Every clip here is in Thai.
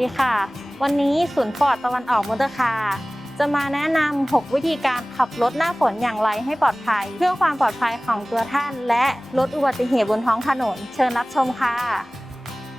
ดีค่ะ วันนี้ศูนย์ฟอร์ดตะวันออกมอเตอร์คาร์จะมาแนะนำ 6 วิธีการขับรถหน้าฝนอย่างไรให้ปลอดภัย เพื่อความปลอดภัยของตัวท่าน และลดอุบัติเหตุบนท้องถนน เชิญรับชมค่ะ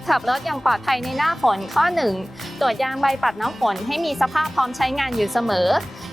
ขับรถอย่างปลอดภัยในหน้าฝนข้อ 1 ตรวจยางใบปัดน้ำฝนให้มีสภาพพร้อมใช้งานอยู่เสมอ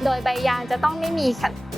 โดยใบยางจะต้องไม่มี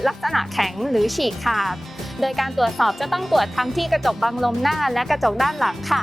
ลักษณะแข็งหรือฉีกขาด โดยการตรวจสอบจะต้องตรวจทั้งที่กระจกบังลมหน้าและกระจกด้านหลังค่ะ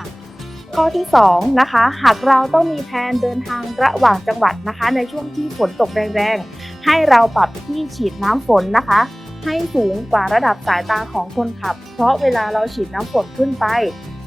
ข้อที่ 2 นะคะ หากเราต้องมีแผนเดินทางระหว่างจังหวัดนะคะ ในช่วงที่ฝนตกแรงๆ ให้เราปรับที่ฉีดน้ำฝนนะคะ ให้สูงกว่าระดับสายตาของคนขับ เพราะเวลาเราฉีดน้ำฝนขึ้นไป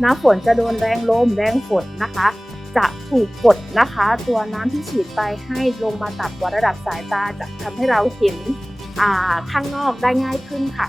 น้ำฝนจะโดนแรงลมแรงฝนนะคะ จะถูกกดนะคะ ตัวน้ำที่ฉีดไปให้ลงมาต่ำกว่าระดับสายตาจะทำให้เราเห็นข้างนอกได้ง่ายขึ้นค่ะ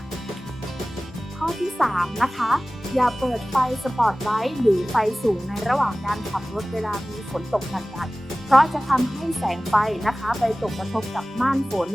ที่ 3 นะคะ อย่าเปิดไฟสปอตไลท์หรือไฟสูงในระหว่างการขับรถเวลามีฝนตกหนักๆเพราะจะทำให้แสงไฟนะคะ ไปตกกระทบกับม่านฝน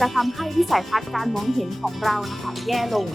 จะทำให้วิสัยทัศน์การมองเห็นของเรานะคะแย่ลง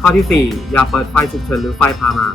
ข้อที่ 4 อย่าเปิดไฟฉุกเฉินหรือไฟพามา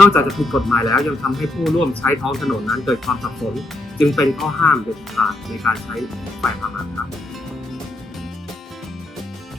นอกจากจะผิดกฎหมายแล้วยังทำให้ผู้ร่วมใช้ท้องถนนนั้นเกิดความสับสน จึงเป็นข้อห้ามเด็ดขาดในการใช้ไฟพามาครับ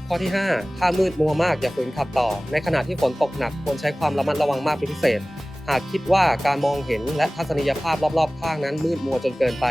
ข้อที่ 5 ถ้ามืดมัวมากอย่าฝืนขับต่อ ในขณะที่ฝนตกหนักควรใช้ความระมัดระวังมากเป็นพิเศษ หากคิดว่าการมองเห็นและทัศนียภาพรอบๆ ข้างนั้นมืดมัวจนเกินไป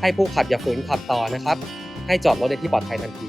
ให้ผู้ขับอย่าฝืนขับต่อนะครับ ให้จอดรถในที่ปลอดภัยทันที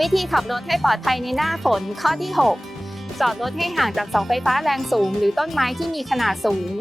วิธีขับรถให้ปลอดภัยในหน้าฝนข้อที่ 6 จอดรถให้ห่างจากเสาไฟฟ้าแรงสูง หรือต้นไม้ที่มีขนาดสูง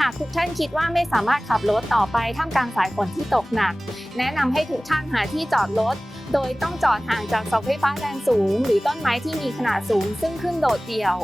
หากทุกท่านคิดว่าไม่สามารถขับรถต่อไปท่ามกลางสายฝนที่ตกหนัก แนะนำให้ทุกท่านหาที่จอดรถ โดยต้องจอดห่างจากเสาไฟฟ้าแรงสูง หรือต้นไม้ที่มีขนาดสูง ซึ่งขึ้นโดดเดี่ยว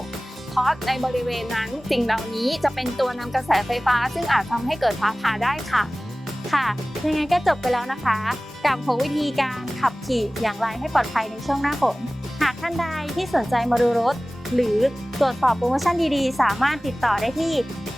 เพราะในบริเวณนั้นสิ่งเหล่านี้จะเป็นตัวนำกระแสไฟฟ้า ซึ่งอาจทำให้เกิดฟ้าผ่าได้ค่ะ ค่ะยังไงก็จบไปแล้วนะคะ กับ6วิธีการขับขี่อย่างไรให้ปลอดภัยในช่วงหน้าฝนหากท่านใดที่สนใจมาดูรถ หรือตรวจสอบโปรโมชั่นดีๆ สามารถติดต่อได้ที่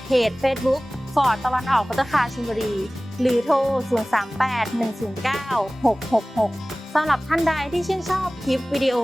เพจ Facebook ฟอร์ดตะวันออกพัตคาร์ชลบุรี หรือโทร 038-109-666 สำหรับท่านใดที่ชื่นชอบคลิปวิดีโอ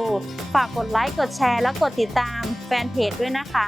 ฝากกดไลค์ กดแชร์ และกดติดตามแฟนเพจด้วยนะคะ